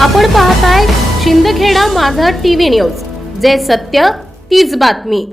आपण पाहताय शिंदखेडा माझा टीव्ही न्यूज. जे सत्य तीच बातमी.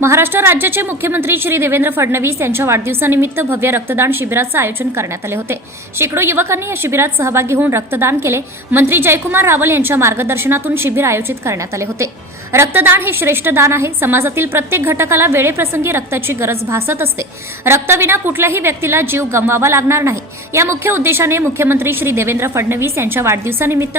महाराष्ट्र राज्याचे मुख्यमंत्री श्री देवेंद्र फडणवीस यांच्या वाढदिवसानिमित्त भव्य रक्तदान शिबिराचं आयोजन करण्यात आले होते. शेकडो युवकांनी या शिबिरात सहभागी होऊन रक्तदान केले. मंत्री जयकुमार रावल यांच्या मार्गदर्शनातून शिबिर आयोजित करण्यात आले होते. रक्तदान हे श्रेष्ठ दान आहे. समाजातील प्रत्येक घटकाला वेळेप्रसंगी रक्ताची गरज भासत असते. रक्तविना कुठल्याही व्यक्तीला जीव गमवावा लागणार नाही. या मुख्य उद्देशाने मुख्यमंत्री श्री देवेंद्र फडणवीस यांच्या वाढदिवसानिमित्त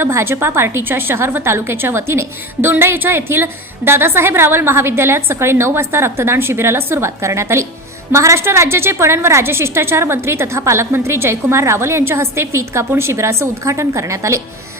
भाजपा पार्टीच्या शहर व तालुक्याच्या वतीने दोंडाईच्या येथील दादासाहेब रावल महाविद्यालयात सकाळी नऊ वाजता रक्तदान शिबिराला सुरुवात करण्यात आली. महाराष्ट्र राज्याचे पणन व राजशिष्टाचार मंत्री तथा पालकमंत्री जयकुमार रावल यांच्या हस्ते फीत कापून शिबिराचं उद्घाटन करण्यात आले.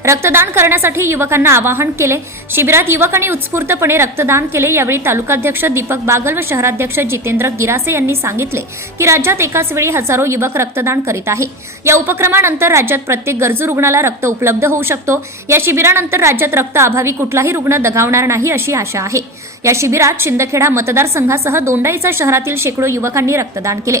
रक्तदान करण्यासाठी युवकांना आवाहन केले. शिबिरात युवकांनी उत्स्फूर्तपणे रक्तदान केले. यावेळी तालुकाध्यक्ष दीपक बागल व शहराध्यक्ष जितेंद्र गिरासे यांनी सांगितले की राज्यात एकाच वेळी हजारो युवक रक्तदान करीत आहे. या उपक्रमानंतर राज्यात प्रत्येक गरजू रुग्णाला रक्त उपलब्ध होऊ शकतो. या शिबिरानंतर राज्यात रक्त अभावी कुठलाही रुग्ण दगावणार नाही अशी आशा आहे. या शिबिरात शिंदखेडा मतदारसंघासह दोंडाईचा शहरातील शेकडो युवकांनी रक्तदान केले.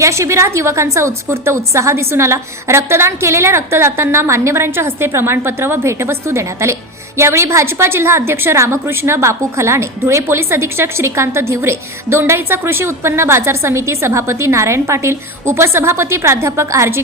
या शिबिरात युवकांचा उत्स्फूर्त उत्साह दिसून आला. रक्तदान केलेल्या रक्तदात्यांना मान्यवरांच्या हस्ते प्रमाणपत्र व भेटवस्तू देण्यात आले. यावेळी भाजपा जिल्हा अध्यक्ष रामकृष्ण बापू खलाणे धुळे पोलीस अधीक्षक श्रीकांत धिवरे दोंडाईचा कृषी उत्पन्न बाजार समिती सभापती नारायण पाटील उपसभापती प्राध्यापक आर जी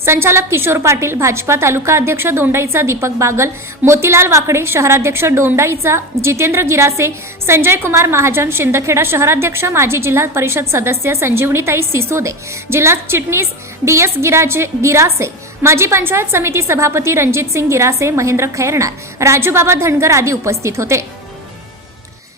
संचालक किशोर पाटील भाजपा तालुका अध्यक्ष दोंडाईचा दीपक बागल मोतीलाल वाकडे शहराध्यक्ष दोंडाईचा जितेंद्र गिरासे संजय कुमार महाजन शिंदखेडा शहराध्यक्ष माजी जिल्हा परिषद सदस्य संजीवनीताई सिसोदे जिल्हा चिटणीस डीएस गिराजे गिरासे माजी पंचायत समिती सभापती रणजित सिंग गिरासे महेंद्र खैरणार राजूबाबा धनगर आदी उपस्थित होते.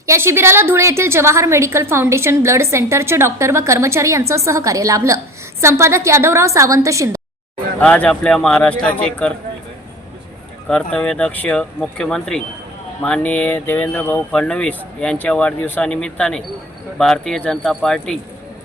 या शिबिराला धुळे येथील जवाहर मेडिकल फाउंडेशन ब्लड सेंटरचे डॉक्टर व कर्मचारी यांचं सहकार्य लाभलं. संपादक यादवराव सावंत शिंदे. आज आपल्या महाराष्ट्राचे कर कर्तव्यदक्ष मुख्यमंत्री माननीय देवेंद्रभाऊ फडणवीस यांच्या वाढदिवसानिमित्ताने भारतीय जनता पार्टी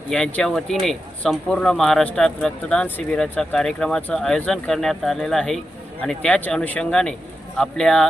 यांच्या वतीने संपूर्ण महाराष्ट्रात रक्तदान शिबिराच्या कार्यक्रमाचं आयोजन करण्यात आलेलं आहे आणि त्याच अनुषंगाने आपल्या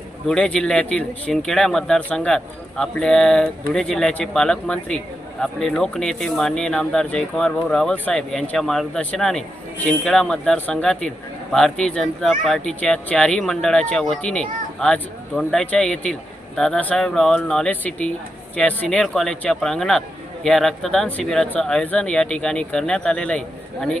धुळे जिल्ह्यातील शिंदखेडा मतदारसंघात आपल्या धुळे जिल्ह्याचे पालकमंत्री आपले लोकनेते माननीय नामदार जयकुमार भाऊ रावल साहेब यांच्या मार्गदर्शनाने शिंदखेडा मतदारसंघातील भारतीय जनता पार्टीच्या चारही मंडळाच्या वतीने आज दोंडाच्या येथील दादासाहेब रावल नॉलेज सिटीच्या सिनियर कॉलेजच्या प्रांगणात या रक्तदान शिबिराचं आयोजन या ठिकाणी करण्यात आलेलं आहे. आणि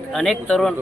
अनेक तरुण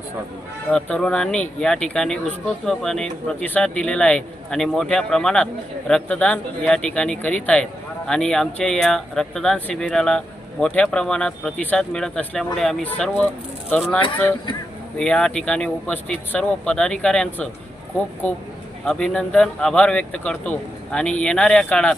तरुणांनी या ठिकाणी उत्स्फूर्तपणे प्रतिसाद दिलेला आहे आणि मोठ्या प्रमाणात रक्तदान या ठिकाणी करीत आहेत. आणि आमच्या या रक्तदान शिबिराला मोठ्या प्रमाणात प्रतिसाद मिळत असल्यामुळे आम्ही सर्व तरुणांचं या ठिकाणी उपस्थित सर्व पदाधिकाऱ्यांचं खूप खूप अभिनंदन आभार व्यक्त करतो. आणि येणाऱ्या काळात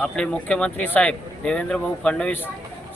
आपले मुख्यमंत्री साहेब देवेंद्रभाऊ फडणवीस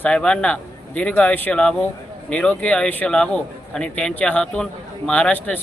साहेबांना दीर्घ आयुष्य लाभो निरोगी आयुष्य लाभो आणि त्यांच्या हातून महाराष्ट्र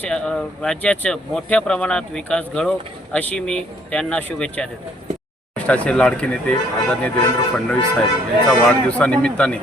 राज्याचं मोठ्या प्रमाणात विकास घडो अशी मी त्यांना शुभेच्छा देतो. महाराष्ट्राचे लाडके नेते आदरणीय देवेंद्र फडणवीस साहेब यांच्या वाढदिवसानिमित्ताने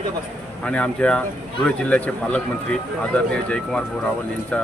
आणि आमच्या धुळे जिल्ह्याचे पालकमंत्री आदरणीय जयकुमार भाऊ रावल यांच्या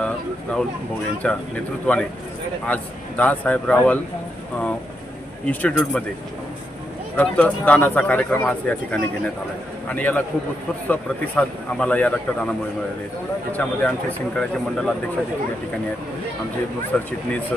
राहुल भाऊ यांच्या नेतृत्वाने आज दासाहेब रावल इन्स्टिट्यूटमध्ये रक्तदानाचा कार्यक्रम आज या ठिकाणी घेण्यात आला आहे. आणि याला खूप उत्कृष्ट प्रतिसाद आम्हाला या रक्तदानामुळे मिळाले. याच्यामध्ये आमचे सिंदखेड्याचे मंडल अध्यक्ष देखील या ठिकाणी आहेत. आमचे सरचिटणीस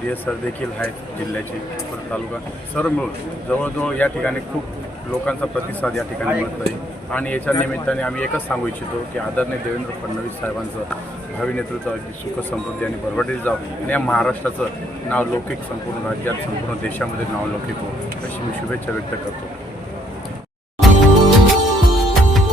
डी एस सर देखील आहेत जिल्ह्याचे परत तालुका सर्व मिळून जवळजवळ या ठिकाणी खूप लोकांचा प्रतिसाद या ठिकाणी मिळत आहे आणि याच्या निमित्ताने आम्ही एकच सांगू इच्छितो की आदरणीय देवेंद्र फडणवीस साहेबांचं भावी नेतृत्व अगदी सुख समृद्धी आणि भरभराटीत जावं आणि या महाराष्ट्राचं नाव लौकिक संपूर्ण राज्यात संपूर्ण देशामध्ये नाव लौकिक हो अशी मी शुभेच्छा व्यक्त करतो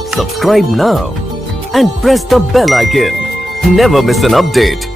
Subscribe now and press the bell icon. Never miss an update.